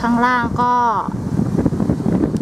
ข้างล่างก็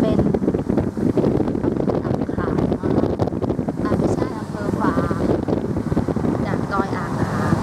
เป็นอ่างขางอ่าไม่ใช่อำเภอฝางจากดอยอ่างขาง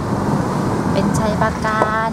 เป็นชัยปราการ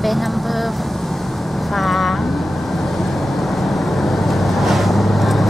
เป็นอำเภอฝาง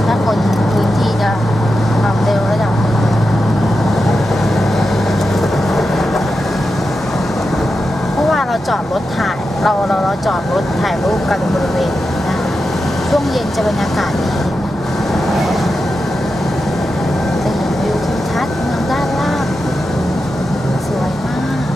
ถ้าคนพื้นที่จะความเร็วระดับหนึ่งเพราะว่าเราจอดรถถ่าย เราเราเราจอดรถถ่ายรูปกันบริเวณนี้นะช่วงเย็นจะบรรยากาศดีจะเห็นวิวทิวทัศน์เมืองด้านล่างสวยมาก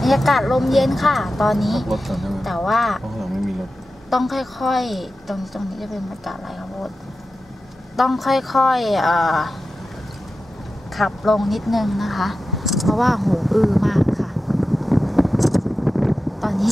บรรยากาศลมเย็นค่ะ ตอนนี้ รถก่อนได้ไหมแต่ว่าเพราะข้างหลังไม่มีรถต้องค่อยๆ ตรงตรงนี้จะเป็นบรรยากาศอะไรครับโบดต้องค่อยๆเอ่อขับลงนิดนึงนะคะ เพราะว่าหูอื้อมากค่ะตอนนี้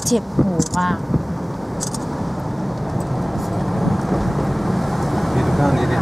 เจ็บหูมากนี่ดูข้างนี้ดิ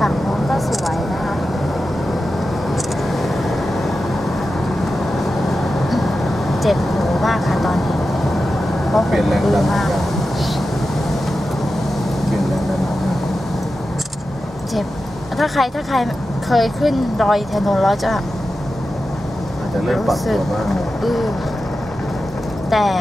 ฝั่งโน้นก็สวยนะคะอืมเจ็บหูมากค่ะตอนนี้เพราะเปหูลี่ยนแรงอื้ดัอนมาก เปลี่ยนแรงดันเจ็บ ถ้าใครถ้าใครเคยขึ้นดอยอินทนนท์แล้วจะอาจจะเริ่มปรับรู้สึตักวบ้าง หูอื้อ แต่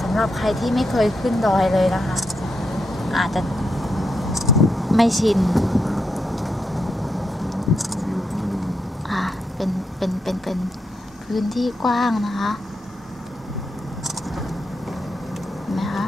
สำหรับใครที่ไม่เคยขึ้นดอยเลยนะคะ อาจจะไม่ชินวิวที่ดูอะเป็นเป็นเป็นเป็นพื้นที่กว้างนะคะเห็นไหมคะ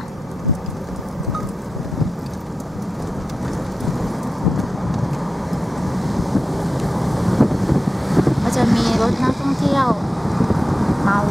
ก็จะมีรถนักท่องเที่ยว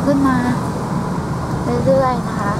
ขึ้นมา เรื่อยๆนะคะ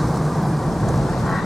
อะ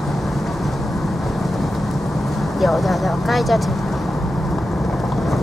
เดี๋ยวเดี๋ยวเดี๋ยวใกล้จะถึง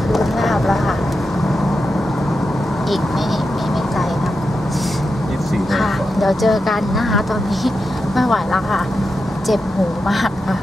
พื้นราบแล้วค่ะ อีกไม่ไม่ไม่ไกลค่ะยี่สิบสี่โลค่ะกว่าเดี๋ยวเจอกันนะคะ ตอนนี้ไม่ไหวแล้วค่ะ เจ็บหูมากค่ะ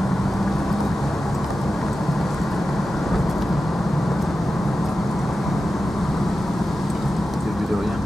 ดูวิดีโอยัง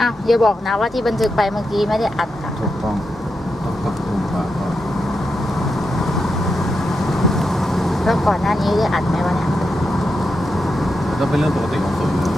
อ้าวอย่าบอกนะว่าที่บันทึกไปเมื่อกี้ไม่ได้อัดค่ะ ถูกต้องต้องกดปุ่มฝากก่อนแล้วก่อนหน้านี้ได้อัดไหมวะเนี่ยมันก็เป็นเรื่องปกติของคนอยู่แล้ว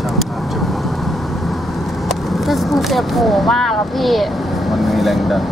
ช่างภาพจบก็คือเจ็บหูมากแล้วพี่ มันมีแรงดัน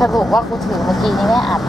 สรุปว่ากูถือเมื่อกี้นี้ไม่อัด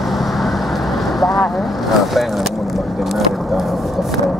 บ้าเหรอทาแป้งอะไรของมึงบอกเต็มหน้าเต็มตากับแป้ง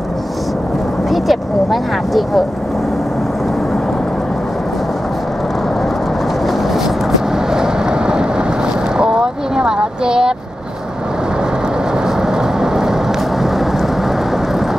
พี่เจ็บหูไหม่ถามจริงเหอะโอ้ยพี่ไม่ไหวแล้วเจ็บ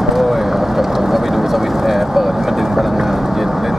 โอ้ยเอาจบผมก็ไปดูสวิตช์แอร์เปิดให้มันดึงพลังงานเย็นเล่น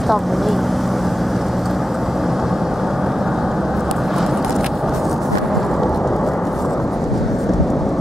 ส ตรอเบอรี่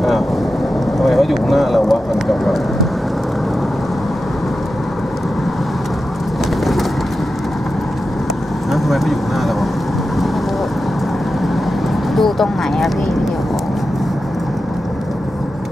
อ้าวทำไมเขาอยู่ข้างหน้าเราวะคันเก่าๆนะทำไมเขาอยู่ข้างหน้าเราวะไม่รู้ดูตรงไหนอะพี่เดี๋ยวบอก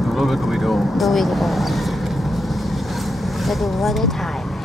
ดูรูปหรือดูวิดีโอดูวิดีโอจะดูว่าได้ถ่ายไหม